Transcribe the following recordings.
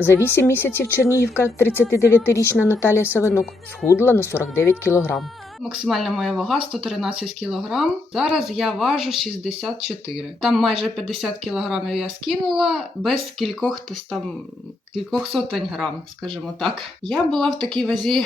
За 8 місяців Чернігівка, 39-річна Наталія Савенок, схудла на 49 кілограм. Максимальна моя вага 113 кг. Зараз я важу 64. Там майже 50 кг я скинула без кількох там кількох сотень грам, скажімо так. Я була в такій вазі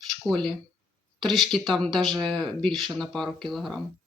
в школі. Трішки там даже більше на пару кілограм.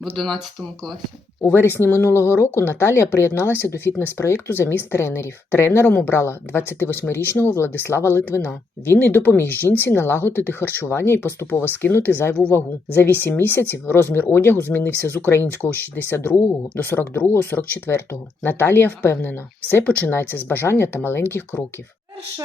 В 11 класі. У вересні минулого року Наталія приєдналася до фітнес-проєкту замість тренерів. Тренером обрала 28-річного Владислава Литвина. Він і допоміг жінці налагодити харчування і поступово скинути зайву вагу. За 8 місяців розмір одягу змінився з українського 62 до 42-44. Наталія впевнена, все починається з бажання та маленьких кроків. Перше,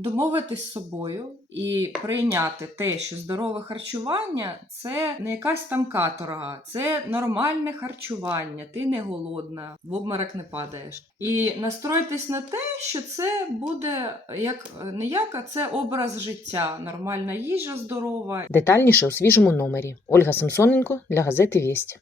домовитись з собою і прийняти те, що здорове харчування це не якась там каторга, це нормальне харчування. Ти не голодна, в обморок не падаєш. І настроїтись на те, що це буде як не як, а це образ життя, нормальна їжа здорова. Детальніше у свіжому номері. Ольга Самсоненко для газети Вість.